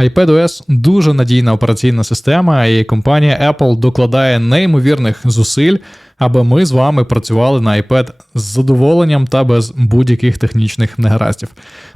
iPadOS дуже надійна операційна система, і компанія Apple докладає неймовірних зусиль, аби ми з вами працювали на iPad з задоволенням та без будь-яких технічних негараздів.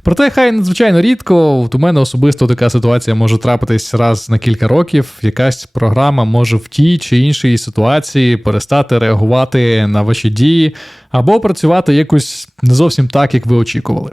Проте, хай надзвичайно рідко, от у мене особисто така ситуація може трапитись раз на кілька років. Якась програма може в тій чи іншій ситуації перестати реагувати на ваші дії або працювати якось не зовсім так, як ви очікували.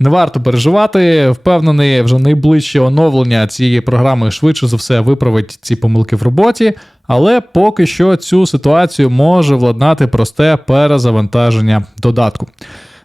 Не варто переживати. Впевнений, вже найближче оновлення цієї програми швидше за все виправить ці помилки в роботі, але поки що цю ситуацію може владнати просте перезавантаження додатку.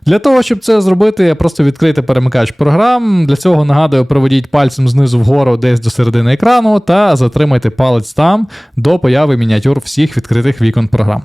Для того, щоб це зробити, просто відкрити перемикач програм. Для цього нагадую, проведіть пальцем знизу вгору десь до середини екрану та затримайте палець там до появи мініатюр всіх відкритих вікон програм.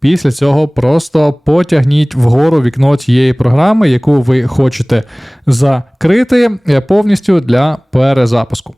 Після цього просто потягніть вгору вікно тієї програми, яку ви хочете закрити е, повністю для перезапуску.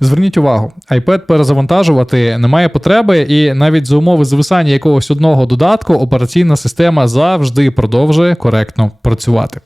Зверніть увагу, iPad перезавантажувати немає потреби, і навіть за умови зависання якогось одного додатку операційна система завжди продовжує коректно працювати.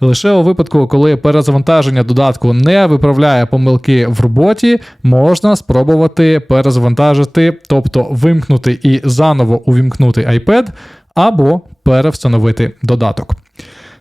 Лише у випадку, коли перезавантаження додатку не виправляє помилки в роботі, можна спробувати перезавантажити, тобто вимкнути і заново увімкнути iPad або перевстановити додаток.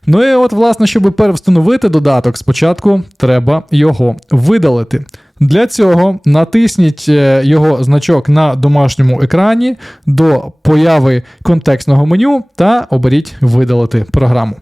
Ну і от, власне, щоб перевстановити додаток, спочатку треба його видалити. Для цього натисніть е, його значок на домашньому екрані до появи контекстного меню та оберіть видалити програму.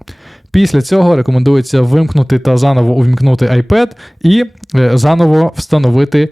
Після цього рекомендується вимкнути та заново увімкнути iPad і е, заново встановити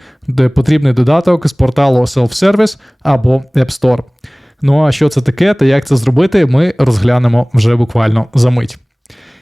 потрібний додаток з порталу Self-Service або App Store. Ну а що це таке та як це зробити, ми розглянемо вже буквально за мить.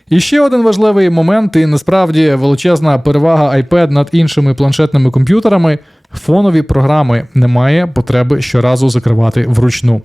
І ще один важливий момент, і насправді величезна перевага iPad над іншими планшетними комп'ютерами. Фонові програми немає потреби щоразу закривати вручну.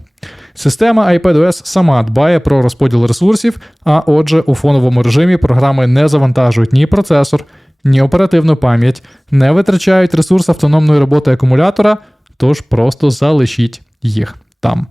Система iPadOS сама дбає про розподіл ресурсів, а отже, у фоновому режимі програми не завантажують ні процесор, ні оперативну пам'ять, не витрачають ресурс автономної роботи акумулятора, тож просто залишіть їх там.